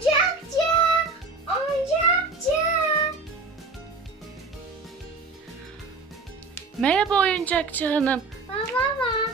Oyuncakçı. Oyuncakçı. Merhaba oyuncakçı hanım. Baba.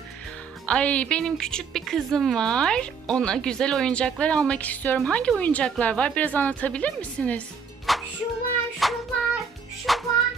Ay benim küçük bir kızım var. Ona güzel oyuncaklar almak istiyorum. Hangi oyuncaklar var? Biraz anlatabilir misiniz? Şu var, şu var, şu var,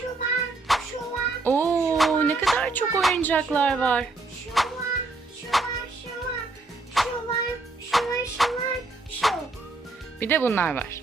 şu var, şu var. Oo ne kadar çok oyuncaklar var, Bir de bunlar var.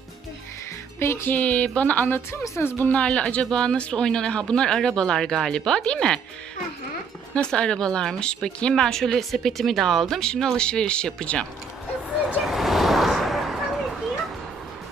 Peki bana anlatır mısınız bunlarla acaba nasıl oynanıyor? Ha bunlar arabalar galiba değil mi? Hı hı. Nasıl arabalarmış bakayım. Ben şöyle sepetimi de aldım. Şimdi alışveriş yapacağım.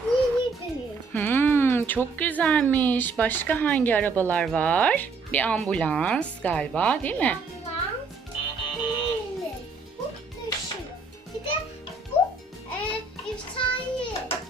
Yeni dönüyor. Hmm, çok güzelmiş. Başka hangi arabalar var? Bir ambulans galiba değil mi?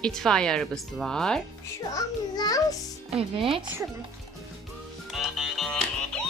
İtfaiye. Arabası var. Şu ambulans. Evet.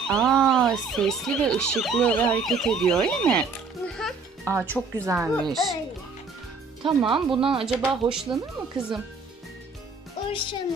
Aa, sesli ve ışıklı ve hareket ediyor öyle mi? Aa, çok güzelmiş. öyle. Tamam, bundan acaba hoşlanır mı kızım? Irşanır.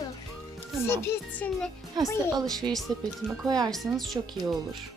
Tamam. Sepetine Ha, koyayım. alışveriş sepetime koyarsanız çok iyi olur.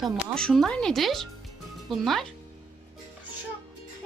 Tamam. Şunlar nedir? Bunlar Şu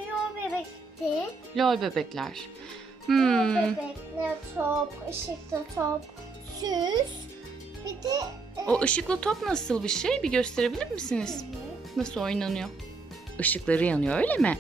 yol bebekti. lol bebekler. Hmm. bebekle top, ışıklı top, süs. Bir de e, O ışıklı top nasıl bir şey? Bir gösterebilir misiniz? Nasıl oynanıyor? Işıkları yanıyor öyle mi?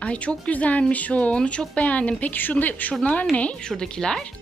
Ay çok güzelmiş o. Onu çok beğendim. Peki şunda, şunlar ne? Şuradakiler?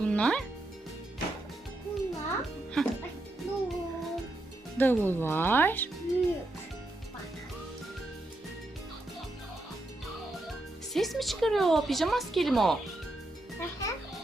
Bunlar bunlar bu davul var. büyük. Ses mi çıkarıyor? Pijama askeri mi o?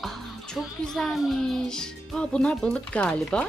Aa çok güzelmiş. Aa bunlar balık galiba.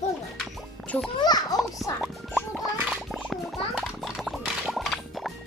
Bunu. Çok Bunlar olsa şuradan şuradan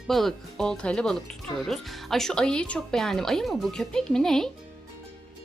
balık. Oltayla balık tutuyoruz. Ay şu ayıyı çok beğendim. Ayı mı bu? Köpek mi? Ne?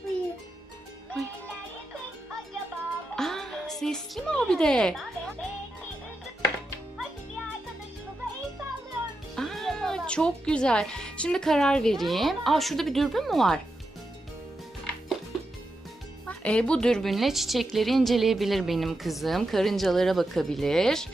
büyük. Aa sesli mi o bir de? Çok güzel. Şimdi karar vereyim. Aa şurada bir dürbün mü var? Ee, bu dürbünle çiçekleri inceleyebilir benim kızım. Karıncalara bakabilir.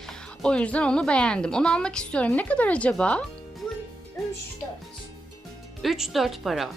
O yüzden onu beğendim. Onu almak istiyorum. Ne kadar acaba? Bu 3 4. 3-4 para.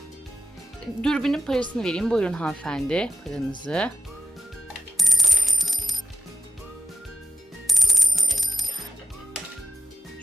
Dürbünün parasını vereyim. Buyurun hanımefendi paranızı.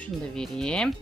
Şunu da vereyim.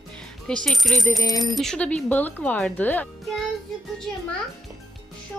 Teşekkür ederim. Şurada bir balık vardı. Gözlü kocaman. Şu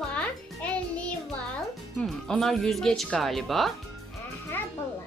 var. Elli var. Hmm, onlar yüzgeç galiba. Aha balık.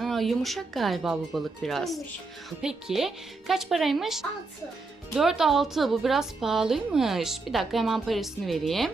Aa, yumuşak galiba bu balık biraz. Yumuş. Peki kaç paraymış? 6. 4-6 bu biraz pahalıymış. Bir dakika hemen parasını vereyim.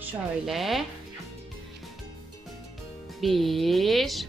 Şöyle. Bir.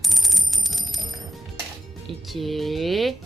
iki,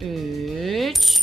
Üç.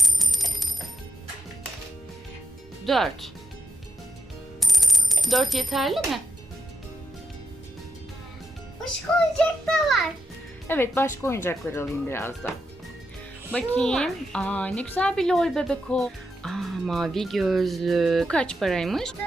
Dört. Dört yeterli mi? Işık oyuncak da var. Evet başka oyuncaklar alayım biraz da. Bakayım. Aa ne güzel bir lol bebek o. Aa mavi gözlü. Bu kaç paraymış? 4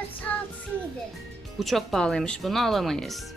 6 7. Bu çok pahalıymış. Bunu alamayız.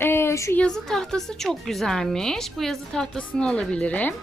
Ee, şu yazı tahtası çok güzelmiş. Bu yazı tahtasını alabilirim.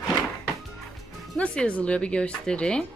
Nasıl yazılıyor bir göstereyim.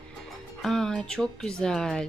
Aa çok güzel.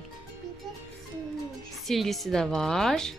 Silgisi de var.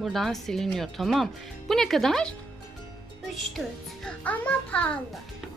Buradan siliniyor tamam. Bu ne kadar? 3 4. Ama pahalı.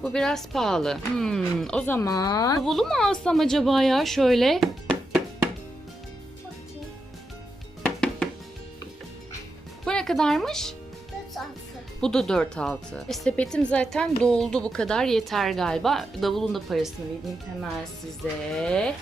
Bu biraz pahalı. Hmm, o zaman davulu mu alsam acaba ya şöyle? Bu ne kadarmış? 4 6. Bu da 4-6. E, sepetim zaten doldu bu kadar yeter galiba. Davulun da parasını vereyim hemen size.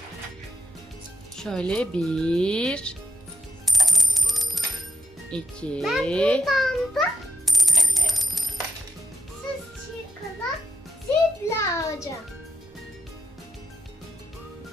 Şöyle bir, iki, Buradan da siz çıkana zipla alacağım.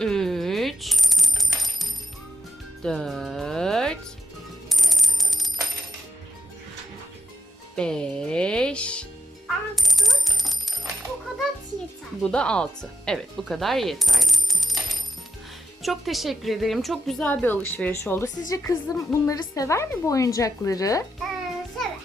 üç, dört, beş, 6. O kadar yeter. Bu da 6. Evet bu kadar yeterli. Çok teşekkür ederim. Çok güzel bir alışveriş oldu. Sizce kızım bunları sever mi bu oyuncakları? Ee, sever.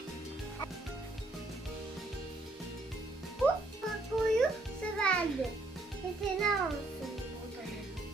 Bu boyu severdi. Alsın burada.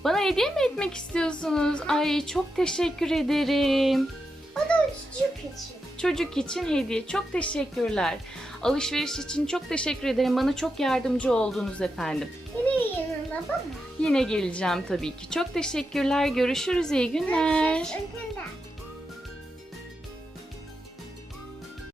Bana hediye mi etmek istiyorsunuz? Ay çok teşekkür ederim. O da çocuk için. Çocuk için hediye. Çok teşekkürler. Alışveriş için çok teşekkür ederim. Bana çok yardımcı oldunuz efendim. Yine yanında baba. Yine geleceğim tabii ki. Çok teşekkürler. Görüşürüz. İyi günler. Görüşürüz.